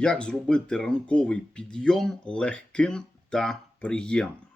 Як зробити ранковий підйом легким та приємним?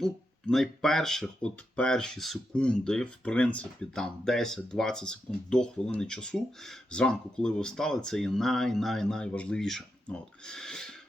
Ну, найперших, от перші секунди, в принципі, там 10-20 секунд до хвилини часу, зранку, коли ви встали, це є най-най-найважливіше. От.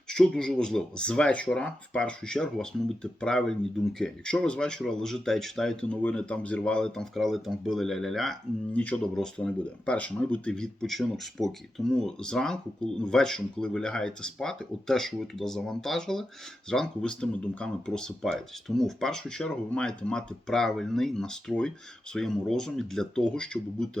Що дуже важливо, з вечора, в першу чергу, у вас мають бути правильні думки. Якщо ви з вечора лежите, читаєте новини, там зірвали, там вкрали, там вбили ля-ля-ля, нічого доброго з того не буде. Перше, має бути відпочинок, спокій. Тому зранку, коли ну, вечором, коли ви лягаєте спати, от те, що ви туди завантажили, зранку ви з тими думками просипаєтесь. Тому в першу чергу ви маєте мати правильний настрой в своєму розумі для того, щоб бути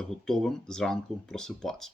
готовим зранку просипатися.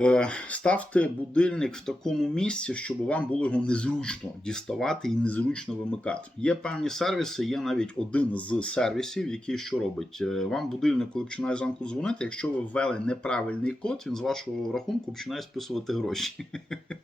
Е, Ставте будильник в такому місці, щоб вам було його незручно діставати і незручно вимикати. Є певні сервіси, є навіть один з сервісів, який що робить. Е, Вам будильник, коли починає зранку дзвонити, якщо ви ввели неправильний код, він з вашого рахунку починає списувати гроші.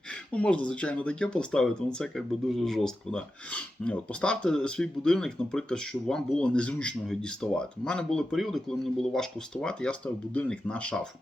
Ну, можна, звичайно, таке поставити, але це якби дуже жорстко. Да. Поставте свій будильник, наприклад, щоб вам було незручно його діставати. У мене були періоди, коли мені було важко вставати, я ставив будильник на шафу.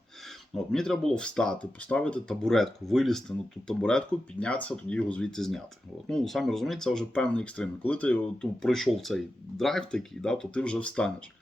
От, мені треба було встати, поставити табуретку, вилізти на ту табуретку, піднятися, тоді його звідти зняти. От. Ну, самі розумієте, це вже певний екстрим. Коли ти ну, пройшов цей драйв такий, да, то ти вже встанеш.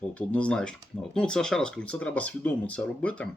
От, однозначно. От. Ну, це ще раз кажу, це треба свідомо це робити.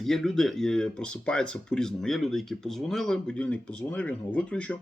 Є люди, і просипаються по-різному. Є люди, які подзвонили, будильник подзвонив, він його виключив.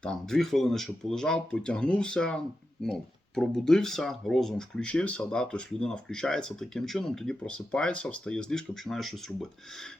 Там дві хвилини, ще полежав, потягнувся, ну, пробудився, розум включився, да, тобто людина включається таким чином, тоді просипається, встає з ліжка, починає щось робити.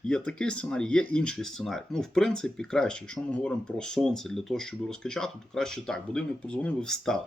Є такий сценарій, є інший сценарій. Ну, в принципі, краще, якщо ми говоримо про сонце для того, щоб розкачати, то краще так. Будильник подзвонив і встали.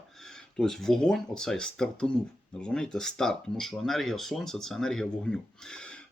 Тобто вогонь оцей стартанув. Розумієте, старт, тому що енергія сонця це енергія вогню.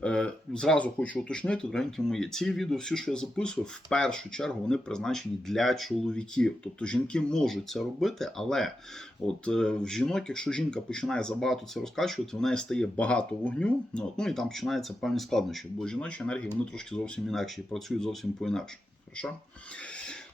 Е, Зразу хочу уточнити, дорогенькі мої, ці відео, всі, що я записую, в першу чергу вони призначені для чоловіків. Тобто жінки можуть це робити, але от е, в жінок, якщо жінка починає забагато це розкачувати, в неї стає багато вогню. Ну, ну і там починаються певні складнощі, бо жіночі енергії вони трошки зовсім інакші, працюють зовсім по-інакше. Хорошо?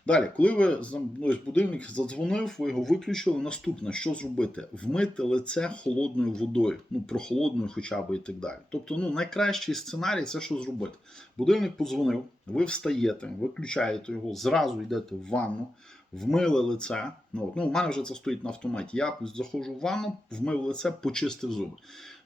Далі, коли ви ну, будильник задзвонив, ви його виключили. Наступне, що зробити? Вмити лице холодною водою, ну прохолодною хоча б і так далі. Тобто, ну найкращий сценарій це що зробити. Будильник подзвонив, ви встаєте, виключаєте його, зразу йдете в ванну, вмили лице. Ну, ну, у мене вже це стоїть на автоматі. Я заходжу в ванну, вмив лице, почистив зуби.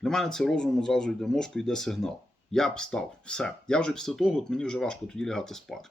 Для мене це розуму зразу йде мозку, йде сигнал. Я б встав, все. Я вже після того, от мені вже важко тоді лягати спати.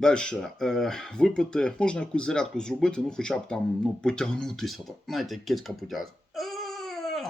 Далі, е, випити, можна якусь зарядку зробити, ну хоча б там ну, потягнутися. Так. Знаєте, як кицька потягне.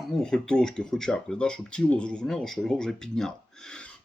Ну, хоч трошки, хоч якось, да, щоб тіло зрозуміло, що його вже підняли.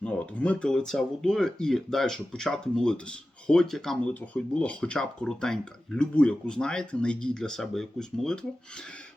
Ну, от, Вмити лице водою і далі почати молитись. Хоч яка молитва хоч була, хоча б коротенька. Любу, яку знаєте, знайдіть для себе якусь молитву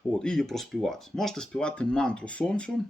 от, і її проспівати. Можете співати мантру сонцю.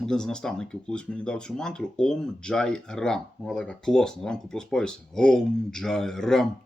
Один з наставників колись мені дав цю мантру Ом Джай Рам. Вона така класна, зранку проспаюся. Ом Джай Рам.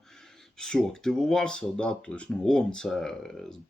Все, активувався. Да? Тобто, ну, Ом це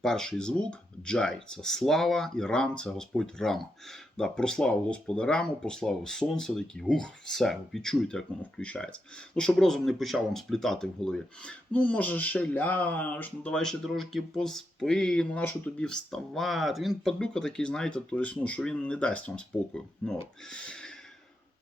перший звук, Джай це слава, і Рам це Господь Рама. Да, прославив Господа Раму, прославив сонце, такий, ух, все, відчуєте, як воно включається. Ну, щоб розум не почав вам сплітати в голові. Ну, може, ще ляж, ну давай ще трошки поспи, ну на що тобі вставати. Він падлюка такий, знаєте, тобто, ну, що він не дасть вам спокою. Ну, от.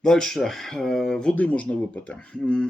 Далі води можна випити.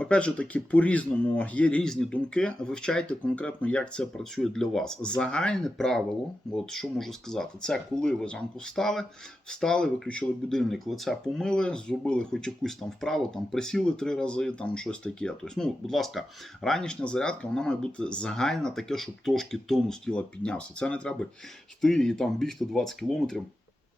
Опять же таки, по-різному є різні думки. Вивчайте конкретно, як це працює для вас. Загальне правило, от що можу сказати, це коли ви зранку встали, встали, виключили будильник, лице помили, зробили хоч якусь там вправу, там присіли три рази, там щось таке. Тобто, ну, будь ласка, ранішня зарядка вона має бути загальна, таке, щоб трошки тонус тіла піднявся. Це не треба йти і там бігти 20 кілометрів.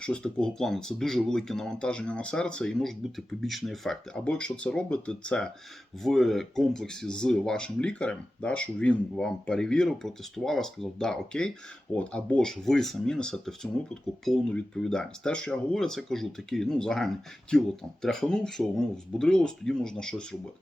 Щось такого плану. Це дуже велике навантаження на серце і можуть бути побічні ефекти. Або якщо це робите, це в комплексі з вашим лікарем, да, що він вам перевірив, протестував, сказав, да, окей. От, або ж ви самі несете в цьому випадку повну відповідальність. Те, що я говорю, це кажу, такий ну, загальне тіло там тряханув, все, воно взбудрилось, тоді можна щось робити.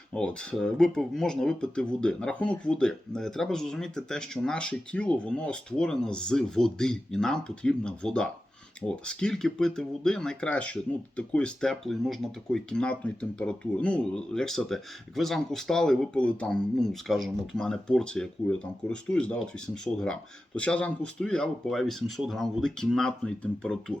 От, е, випив, можна випити води. На рахунок води, е, треба зрозуміти те, що наше тіло воно створено з води, і нам потрібна вода. От. Скільки пити води, найкраще, ну, такої теплої, можна такої кімнатної температури. Ну, як сказати, як ви зранку встали, випили там, ну, скажімо, от у мене порція, яку я там користуюсь, да, от 800 грам. То я зранку встаю, я випиваю 800 грам води кімнатної температури.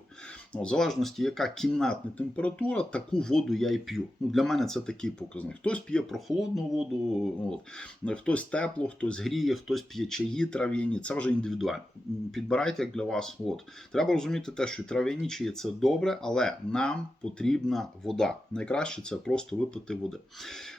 Ну, в залежності, яка кімнатна температура, таку воду я і п'ю. Ну, для мене це такий показник. Хтось п'є прохолодну воду, от. хтось теплу, хтось гріє, хтось п'є чаї трав'яні. Це вже індивідуально. Підбирайте як для вас. От. Треба розуміти те, що трав'яні чаї це добре, але нам потрібна вода. Найкраще це просто випити води.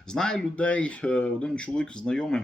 Знаю людей, е, один чоловік знайомий.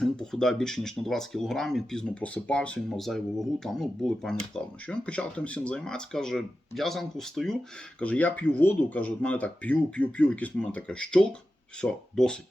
Він похудав більше ніж на 20 кг, він пізно просипався, він мав зайву вагу, там ну, були певні складнощі. Він почав тим всім займатися, каже, я зранку встаю, каже, я п'ю воду, каже, от мене так п'ю, п'ю, п'ю, якийсь момент таке щолк, все, досить.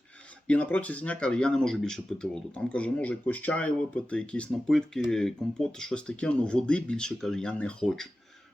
І на протязі дня каже, я не можу більше пити воду. Там каже, може якось чаю випити, якісь напитки, компоти, щось таке, але води більше каже, я не хочу.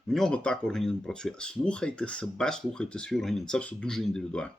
В нього так організм працює. Слухайте себе, слухайте свій організм. Це все дуже індивідуально.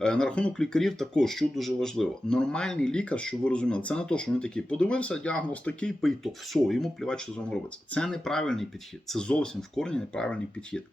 Е, На рахунок лікарів також, що дуже важливо, нормальний лікар, щоб ви розуміли, це не то, що він такий подивився, діагноз такий, пий то, все, йому плівати, що з вами робиться. Це неправильний підхід, це зовсім в корні неправильний підхід.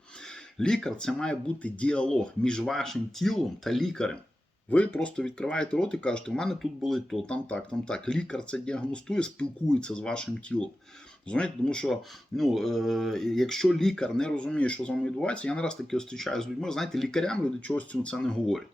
Лікар це має бути діалог між вашим тілом та лікарем. Ви просто відкриваєте рот і кажете, у мене тут болить то, там так, там так. Лікар це діагностує, спілкується з вашим тілом. Розумієте, тому що ну, е, якщо лікар не розуміє, що з вами відбувається, я не раз таки зустрічаю з людьми, знаєте, лікарям люди чогось цього це не говорять.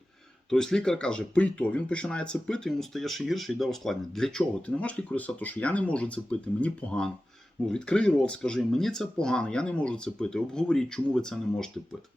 Тобто лікар каже, пий то, він починає це пити, йому стає ще гірше, йде ускладнення. Для чого? Ти не можеш лікарю сказати, що я не можу це пити, мені погано. Ну, відкрий рот, скажи, мені це погано, я не можу це пити. Обговоріть, чому ви це не можете пити.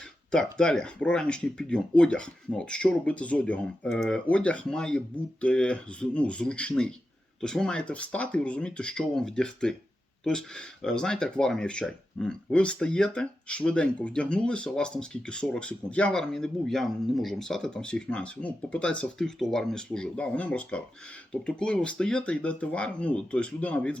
Так, далі про ранішній підйом. Одяг. Ну, От, що робити з одягом? Е, одяг має бути ну, зручний. Тобто ви маєте встати і розуміти, що вам вдягти. Тобто, е, знаєте, як в армії вчать. М. Ви встаєте, швиденько вдягнулися, у вас там скільки 40 секунд. Я в армії не був, я не можу вам там всіх нюансів. Ну, попитайтеся в тих, хто в армії служив. Да, вони вам розкажуть. Тобто, коли ви встаєте, йдете в армію, ну, тобто людина від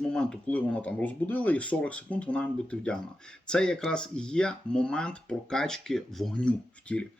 моменту, коли вона там розбудила, і 40 секунд вона має бути вдягнена. Це якраз і є момент прокачки вогню в тілі.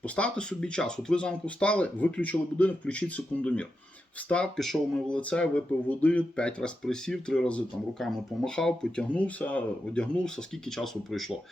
Поставте собі час. От ви зранку встали, виключили будинок, включіть секундомір. Встав, пішов мив лице, випив води, п'ять разів присів, три рази там руками помахав, потягнувся, одягнувся, скільки часу пройшло.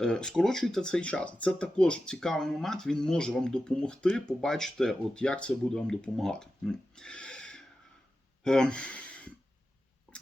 Е, Скорочуйте цей час. Це також цікавий момент, він може вам допомогти побачити, от як це буде вам допомагати.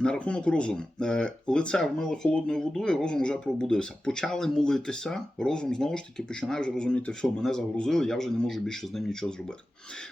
На рахунок розуму. Е, Лице вмили холодною водою, розум вже пробудився. Почали молитися, розум знову ж таки починає вже розуміти, все, мене загрузили, я вже не можу більше з ним нічого зробити.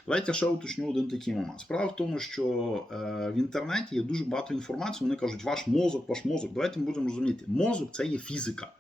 Давайте ще уточню один такий момент. Справа в тому, що е, в інтернеті є дуже багато інформації. Вони кажуть, ваш мозок, ваш мозок. Давайте ми будемо розуміти, мозок це є фізика.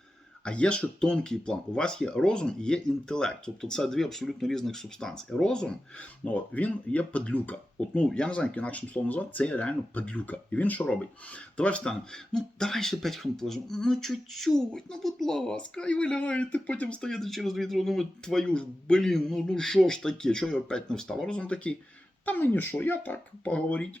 А є ще тонкий план. У вас є розум і є інтелект. Тобто це дві абсолютно різних субстанції. Розум, ну, він є падлюка. От, ну, я не знаю, як інакшим словом назвати, це є реально падлюка. І він що робить? Давай встанемо. Ну, давай ще 5 хвилин полежимо. Ну, чуть-чуть, ну, будь ласка, і ви лягаєте, потім встаєте через дві ну, твою ж, блін, ну, ну що ж таке, чого я опять не встав? А розум такий, та мені що, я так, поговоріть.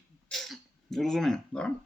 Розумію, да?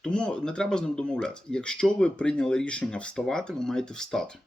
Тому не треба з ним домовлятися. Якщо ви прийняли рішення вставати, ви маєте встати.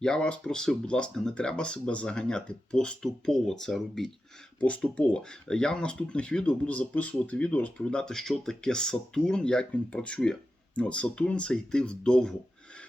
Я вас просив, будь ласка, не треба себе заганяти. Поступово це робіть. Поступово. Я в наступних відео буду записувати відео, розповідати, що таке Сатурн, як він працює. Ну, от, Сатурн це йти вдовго.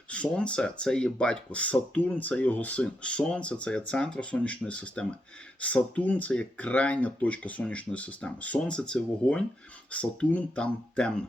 Сонце це є батько, Сатурн це його син. Сонце це є центр сонячної системи. Сатурн це є крайня точка сонячної системи. Сонце це вогонь, Сатурн там темно.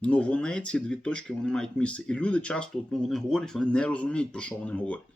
Ну вони ці дві точки вони мають місце. І люди часто ну, вони говорять, вони не розуміють, про що вони говорять.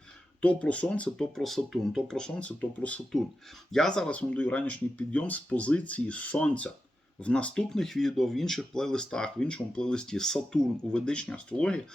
То про сонце, то про Сатурн, то про сонце, то про Сатурн. Я зараз вам даю ранішній підйом з позиції сонця. В наступних відео, в інших плейлистах, в іншому плейлисті Сатурн у ведичній астрології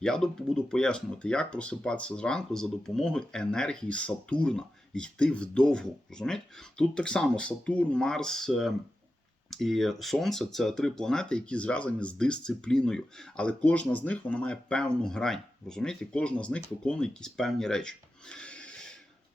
я буду пояснювати, як просипатися зранку за допомогою енергії Сатурна, йти вдовго. Розумієте? Тут так само Сатурн, Марс. е, і Сонце це три планети, які зв'язані з дисципліною. Але кожна з них вона має певну грань. Розумієте? Кожна з них виконує якісь певні речі.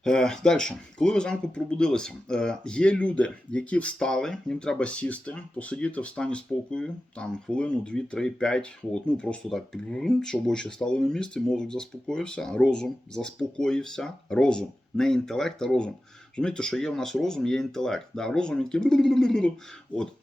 Е, Далі, коли ви зранку пробудилися, е, є люди, які встали, їм треба сісти, посидіти в стані спокою, там хвилину, дві, три, п'ять. От, ну просто так, щоб очі стали на місці, мозок заспокоївся, розум заспокоївся, розум, не інтелект, а розум. Розумієте, що є в нас розум, є інтелект. Да, розум, який от.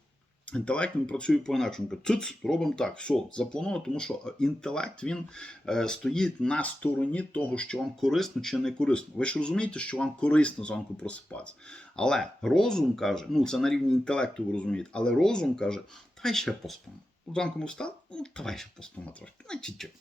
Інтелект він працює по-інакшому. Цуц, робимо так, все, заплановано, тому що е, інтелект він е, стоїть на стороні того, що вам корисно чи не корисно. Ви ж розумієте, що вам корисно зранку просипатися. Але розум каже, ну це на рівні інтелекту, ви розумієте, але розум каже, давай ще поспимо. Зранку ми встали, ну давай ще поспимо трошки. Ну, чуть-чуть.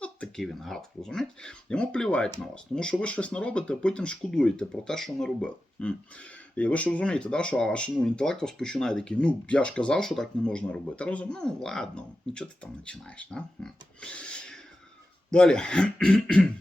От такий він гад, розумієте? Йому плівають на вас, тому що ви щось не робите, а потім шкодуєте про те, що не робили. І ви ж розумієте, да, що аж ну, інтелект вас починає такий, ну я ж казав, що так не можна робити. Розум, ну ладно, нічого ти там починаєш. Да? Далі.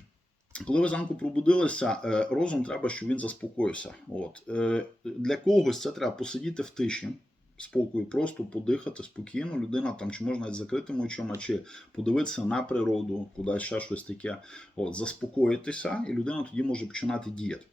Коли ви зранку пробудилися, е, розум треба, щоб він заспокоївся. От. Е, Для когось це треба посидіти в тиші, спокою, просто подихати спокійно. Людина там чи можна з закритими очима, чи подивитися на природу, кудись ще щось таке. От, заспокоїтися, і людина тоді може починати діяти.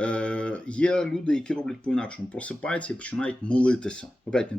Е, Є люди, які роблять по-інакшому, просипаються і починають молитися. Опять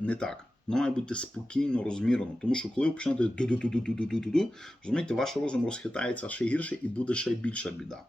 не так. Воно має бути спокійно, розмірено. Тому що коли ви починаєте ду-ду-ду-ду-ду-ду-ду, розумієте, ваш розум розхитається ще гірше і буде ще більша біда.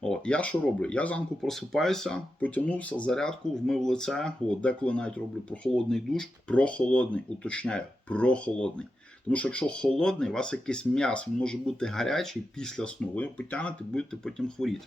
О, Я що роблю? Я зранку просипаюся, потягнувся зарядку, вмив лице. О, деколи навіть роблю прохолодний душ. Прохолодний, уточняю, прохолодний. Тому що якщо холодний, у вас якийсь м'яс, він може бути гарячий після сну. Ви його потягнете, будете потім хворіти.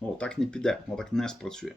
О, так не піде, воно так не спрацює.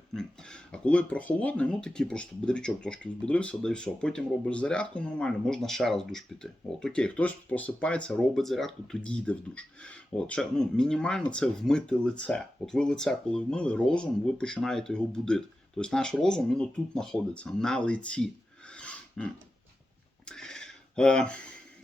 А коли прохолодний, ну такий просто бодрячок трошки взбудрився, да і все. Потім робиш зарядку нормально, можна ще раз в душ піти. От, окей, хтось просипається, робить зарядку, тоді йде в душ. От, ще, ну, мінімально це вмити лице. От ви лице, коли вмили, розум, ви починаєте його будити. Тобто наш розум він тут знаходиться, на лиці.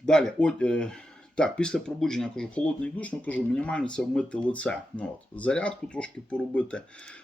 Далі, от, е, так, після пробудження я кажу, холодний душ, ну кажу, мінімально це вмити лице. Ну, от, зарядку трошки поробити,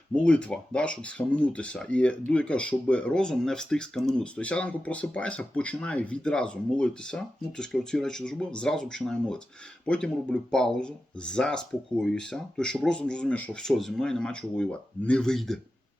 молитва, да, щоб схаменутися. І дуже кажу, щоб розум не встиг схаменутися. Тобто я ранку просипаюся, починаю відразу молитися. Ну, тобто ці речі зробив, зразу починаю молитися. Потім роблю паузу, заспокоююся, тобто, щоб розум зрозумів, що все, зі мною нема чого воювати. Не вийде.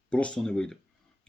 Просто не вийде.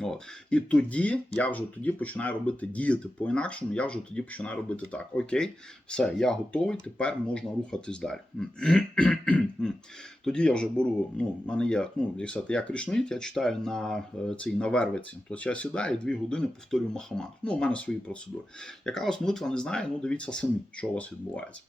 От. І тоді я вже тоді починаю робити діяти по-інакшому, я вже тоді починаю робити так. Окей, все, я готовий, тепер можна рухатись далі. тоді я вже беру, ну, в мене є, ну, як сказати, я кришнаїт, я читаю на е, цій на вервиці. Тобто я сідаю і дві години повторюю Махамад. Ну, у мене свої процедури. Яка вас молитва не знає, ну дивіться самі, що у вас відбувається.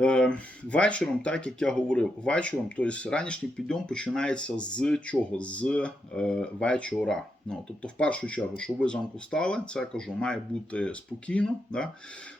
Е, вечором, так як я говорив, вечором, тобто ранішній підйом починається з чого? З е, вечора. Ну, тобто, в першу чергу, що ви зранку встали, це кажу, має бути спокійно. Да?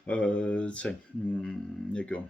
Е, це, як його,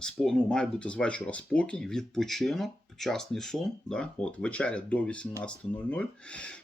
спо, ну, має бути з вечора спокій, відпочинок, вчасний сон, да? От, вечеря до 18.00.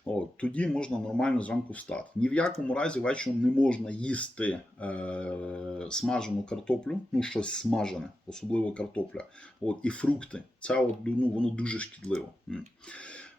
От, тоді можна нормально зранку встати. Ні в якому разі вечором не можна їсти е, смажену картоплю, ну щось смажене, особливо картопля. От, і фрукти. Це от, ну, воно дуже шкідливо.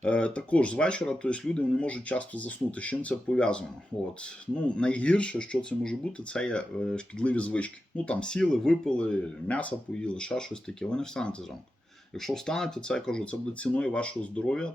Е, також з вечора тобто, люди не можуть часто заснути. З чим це пов'язано? От. Ну, найгірше, що це може бути, це є е, шкідливі звички. Ну там сіли, випили, м'ясо поїли, ще щось таке. Ви не встанете зранку. Якщо встанете, це я кажу, це буде ціною вашого здоров'я.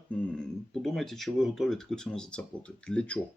Подумайте, чи ви готові таку ціну за це платити. Для чого?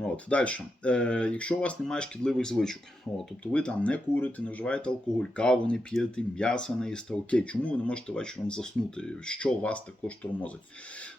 От, Далі. Е, якщо у вас немає шкідливих звичок, от, тобто ви там не курите, не вживаєте алкоголь, каву не п'єте, м'яса не їсте, окей, чому ви не можете вечором заснути? Що вас також тормозить?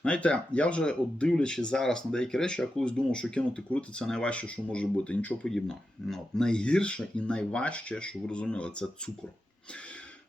Знаєте, я вже от дивлячись зараз на деякі речі, я колись думав, що кинути курити це найважче, що може бути. Нічого подібного. От, найгірше і найважче, що ви розуміли, це цукор.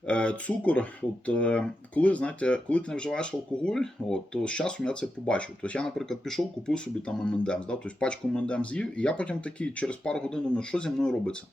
Е, Цукор, от е, коли знаєте, коли ти не вживаєш алкоголь, от, то з часом я це побачив. Тобто я, наприклад, пішов, купив собі там МНДМ, да, тобто пачку МНДМ з'їв, і я потім такий через пару годин думаю, що зі мною робиться.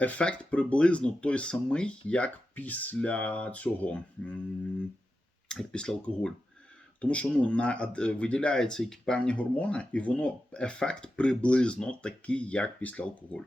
Ефект приблизно той самий, як після цього, як після алкоголю. Тому що ну, на, виділяються які певні гормони, і воно ефект приблизно такий, як після алкоголю.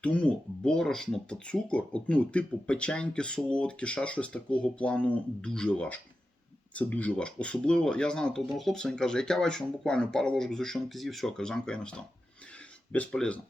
Тому борошно та цукор, от, ну, типу печеньки солодкі, ще щось такого плану, дуже важко. Це дуже важко. Особливо, я знаю одного хлопця, він каже, як я вечором буквально пару ложок зущенки з'їв, все, каже, зранку я не встану. Безполезно.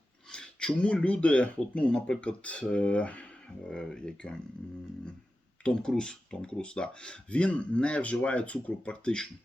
Чому люди, от, ну, наприклад, е, е, як, його, м, Том Круз, Том Круз, да, він не вживає цукру практично.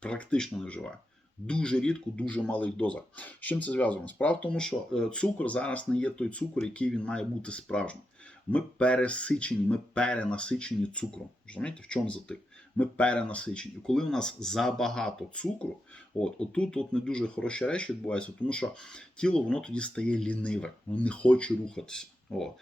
Практично не вживає. Дуже рідко, дуже малих дозах. З чим це зв'язано? Справа в тому, що е, цукор зараз не є той цукор, який він має бути справжнім. Ми пересичені, ми перенасичені цукром. Розумієте, в чому затик? ми перенасичені. Коли у нас забагато цукру, от отут от не дуже хороші речі відбуваються, тому що тіло воно тоді стає ліниве, воно не хоче рухатися. От.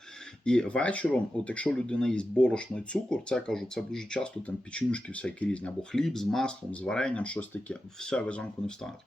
І вечором, от якщо людина їсть борошно і цукор, це кажу, це дуже часто там печінюшки всякі різні, або хліб з маслом, з варенням, щось таке. Все, ви зранку не встанете.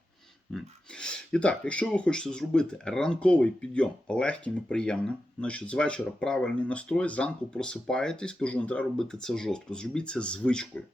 І так, якщо ви хочете зробити ранковий підйом легким і приємним, значить з вечора правильний настрой, зранку просипаєтесь, кажу, не треба робити це жорстко. Зробіть це звичкою.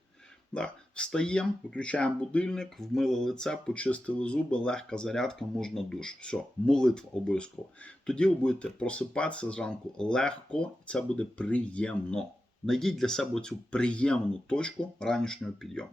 Да. Встаємо, включаємо будильник, вмили лице, почистили зуби, легка зарядка, можна душ. Все, молитва обов'язково. Тоді ви будете просипатися зранку легко, це буде приємно. Найдіть для себе цю приємну точку ранішнього підйому.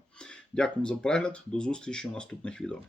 Дякую за перегляд, до зустрічі в наступних відео.